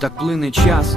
Так плине час,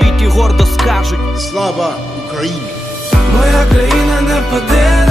гордо скажуть. Слава Україні! Моя країна не впаде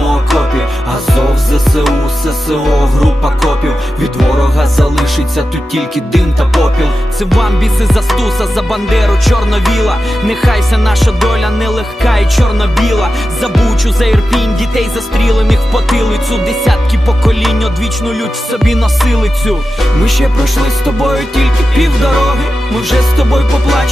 окопі. Азов, ЗСУ, ССО, група копів. Від ворога залишиться тут тільки дим та попіл. Це вам біси за стуса, за бандеру, чорновіла. Нехай вся наша доля нелегка і чорно-біла. За бучу, за ірпінь, дітей застрілених в потилицю. Десятки поколінь одвічну лють в собі носили цю. Ми ще пройшли з тобою тільки півдороги. Ми вже з тобою поплачемо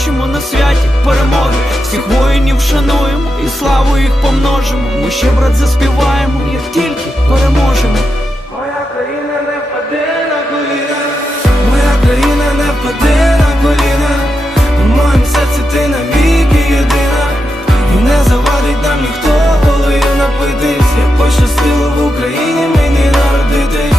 на святі перемоги. Всіх воїнів шануємо і славу їх помножимо. Ми ще брат заспіваємо, як тільки переможемо.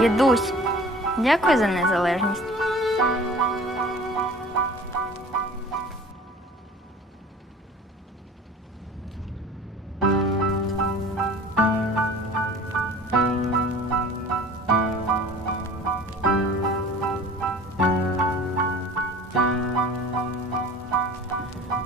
Дідусь, дякую за незалежність.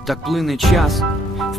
Так плине час,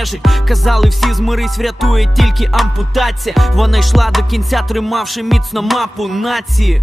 нежить. Казали, всі змирись, врятує тільки ампутація. Вона йшла до кінця, тримавши міцно мапу нації.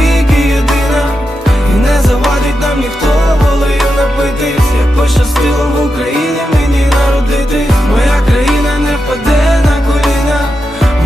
ніхто волею напитись, як пощастило в Україні мені народитись. Моя країна не впаде на коліна,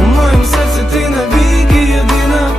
у моєму серці ти навіки єдина,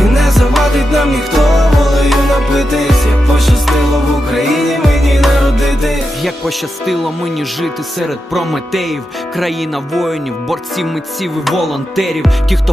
і не завадить нам ніхто волею напитись, як пощастило в Україні мені народитись. Як пощастило мені жити серед прометеїв, країна воїнів, борців, митців і волонтерів, ті, хто